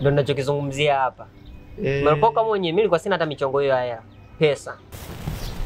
Ndio ninachokizungumzia hapa. Eh, Umeropoka mwenyewe, mimi nilikuwa sina hata michongo hiyo haya. Pesa.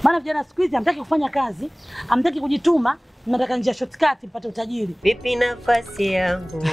Maana vijana siku hizi hamtaki kufanya kazi, hamtaki kujituma, mnataka njia shortcut mpate utajiri. Vipi nafasi yangu?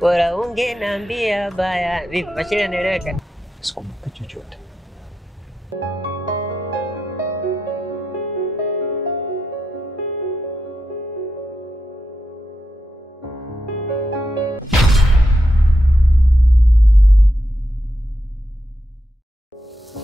Bora ungeniambia baya. Vipi, mashine inaeleweka? sikumpa chochote.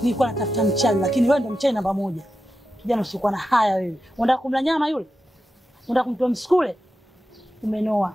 Nilikuwa natafuta mchawi, lakini wewe ndo mchawi namba moja. Kijana usikuwa na haya wewe. Unataka kumla nyama yule? Unataka kumtoa msukule? Umenoa.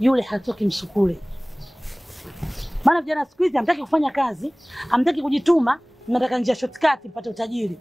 Yule hatoki msukule. Maana vijana siku hizi hamtaki kufanya kazi, hamtaki kujituma, mnataka njia shortcut mpate utajiri.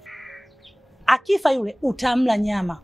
Akifa yule utamla nyama.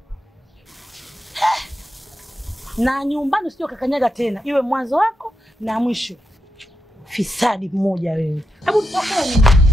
Na nyumbani usio kakanyaga tena, iwe mwanzo wako na mwisho. Fisadi mmoja wewe. Hebu tokeni.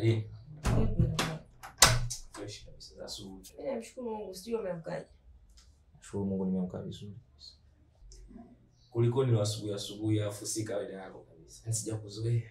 Maria. Fresh kabisa za asubuhi. Mimi namshukuru Mungu, sijui ameamkaje. Shukuru Mungu nimeamka vizuri. Kuliko ni asubuhi asubuhi afu si kawaida yako kabisa. Yaani sijakuzoea.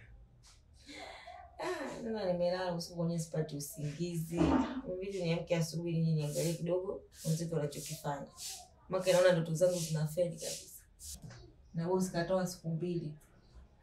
Ah, nana nimelala usiku kwenye sipati usingizi. Inabidi niamke asubuhi nije niangalie kidogo wenzetu wanachokifanya. Maka naona ndoto zangu zinafeli kabisa. Na bosi katoa siku mbili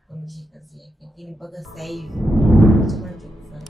wameshika kazi yake. Lakini mpaka sasa hivi anachokifanya.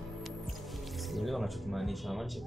Sielewa unachokimaanisha. Unamaanisha?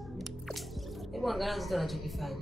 Hebu angalia mtoto anachokifanya,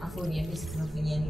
Afu niambie sisi tunafanya nini?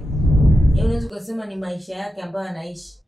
Yaani unaweza ukasema ni maisha yake ambayo anaishi.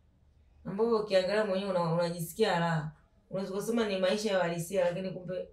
Ambapo ukiangalia mwenyewe unajisikia raha. Unaweza kusema ni maisha ya uhalisia lakini kumbe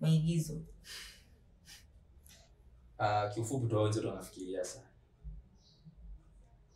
maigizo. Uh, kiufupi tu wenzetu wanafikiria sana.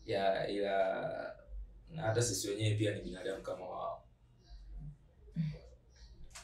Ya ila na hata sisi wenyewe pia ni binadamu kama wao.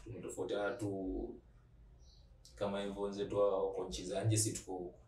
Tumetofautiana tu kama hivyo wenzetu wa wako nchi za nje, si tuko huko.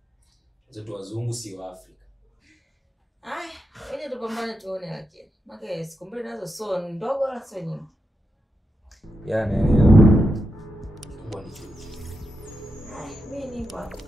Wenzetu wazungu si wa Afrika. Aya, tupambane tuone lakini. Maana siku mbili nazo sio ndogo wala sio nyingi. Yani. Kikubwa ni chuchu. Aya, mimi nipo hapo.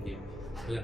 Ndio. Kwa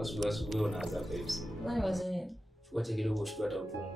asubuhi asubuhi unaanza Pepsi. Nani wazee Chukua cha kidogo ushikwe hata ukungu.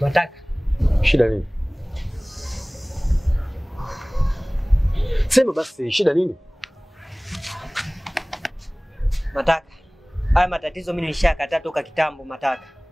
Mataka. Shida nini? Sema basi, shida nini? Mataka. Haya matatizo mimi nilishakataa toka kitambo Mataka.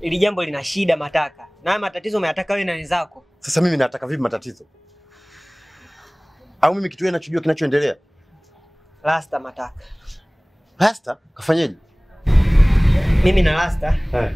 Ili jambo lina shida Mataka. Na haya matatizo umeyataka wewe na wenzako. Sasa mimi nataka vipi matatizo? Au mimi kitu yeye nachojua kinachoendelea? Rasta Mataka. Rasta kafanyeje? Mimi na Rasta Eh.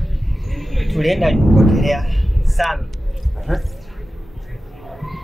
tulienda kupokelea Sami.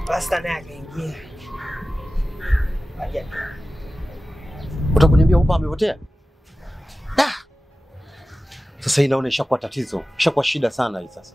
Rasta naye akaingia. Aje. Utakuniambia upa amepotea? Sasa hii naona ishakuwa tatizo, ishakuwa shida sana hii sasa.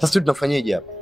Sasa tu tunafanyaje hapa?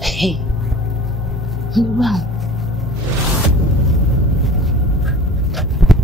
Hey.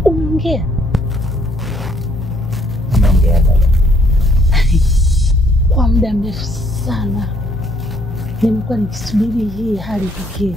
Umeongea? Dada. Kwa muda mrefu sana nimekuwa nikisubiri hii hali itokee.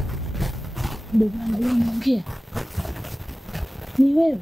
Mdogo wangu, unaongea? Ni wewe?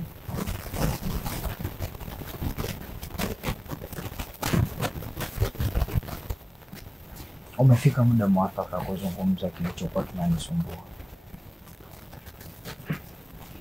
Umefika muda mwafaka kuzungumza kilichokuwa kinanisumbua.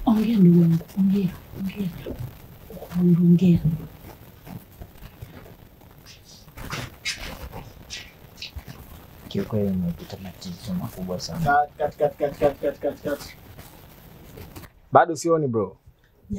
Ongea ndugu wangu, ongea, ongea. Ongea. Kiukweli nimepita matatizo makubwa sana. Cut, cut, cut, cut, cut, cut, cut. Bado sioni bro.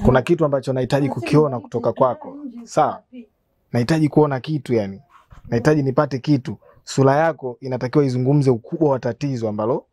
Kuna kitu ambacho nahitaji kukiona kutoka kwako. Sawa? Nahitaji kuona kitu yani. Nahitaji nipate kitu. Sura yako inatakiwa izungumze ukubwa wa tatizo ambalo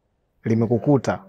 limekukuta.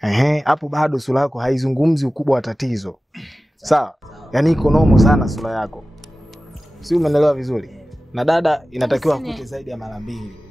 Ehe, hapo bado sura yako haizungumzi ukubwa wa tatizo. Sawa? Yaani iko nomo sana sura yako. Si umeelewa vizuri? Na dada inatakiwa akute zaidi ya mara mbili.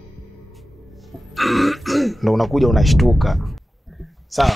Ndo unakuja unashtuka. Sawa?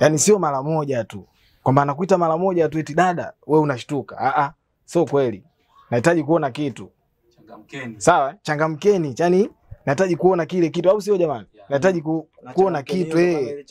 Yaani sio mara moja tu, kwamba anakuita mara moja tu eti dada, we unashtuka. Ah, ah, sio kweli. Nahitaji kuona kitu. Changamkeni. Sawa, changamkeni. Yani nahitaji kuona kile kitu, au sio jamani? Nahitaji ku, kuona kitu eh.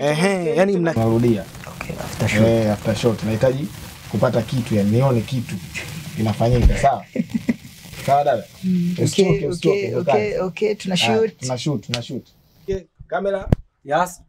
Ehe, yani mnarudia. Okay, after shot, Eh, after shot nahitaji kupata kitu, yani nione kitu inafanyika. Sawa sawa dada, Usitoke, usitoke, okay, okay, tuna shoot. tuna shoot, tuna shoot. Okay, camera, Yes.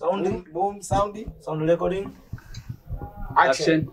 boom, boom, sound, Sound recording. action.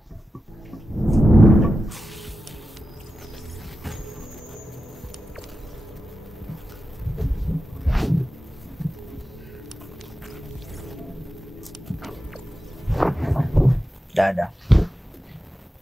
Dada,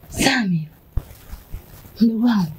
Sami, ndugu wangu,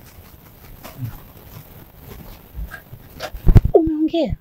umeongea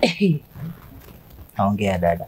Eh, naongea dada.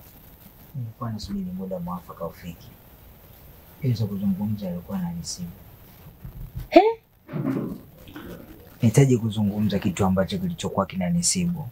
Nilikuwa nasubiri muda mwafaka ufike ili za kuzungumza alikuwa na nisibu. Eh? Nahitaji kuzungumza kitu ambacho kilichokuwa kinanisibu.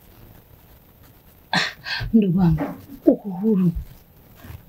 ndugu wangu, uko huru.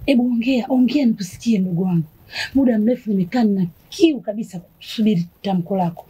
Hebu ongea, ongea nikusikie ndugu wangu. Muda mrefu nimekaa na kiu kabisa kusubiri tamko lako.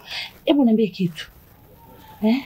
Hebu niambie kitu eh?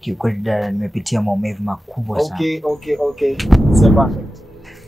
Kiukweli dada, nimepitia maumivu makubwa sana. Okay, okay, okay. It's perfect.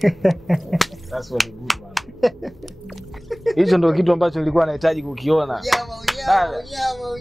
That's very good man. Hicho ndo kitu ambacho nilikuwa nahitaji kukiona.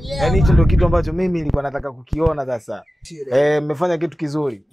Yaani hicho ndo kitu ambacho mimi nilikuwa nataka kukiona sasa. Eh, mmefanya kitu kizuri.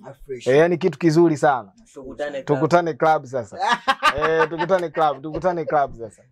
Eh, yaani kitu kizuri sana. Tukutane. Tukutane club sasa. Eh, tukutane club, tukutane club sasa.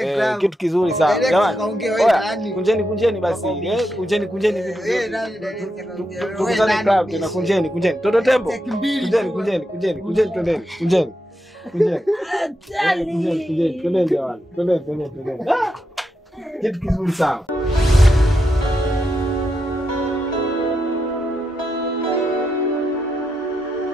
Eh, kitu kizuri sana. Jamani. Kunjeni kunjeni basi. Eh, kunjeni kunjeni vitu vyote. Tukutane club tena kunjeni kunjeni. Toto tembo. Kunjeni kunjeni kunjeni kunjeni twendeni. Kunjeni. Ah! Kitu kizuri sana.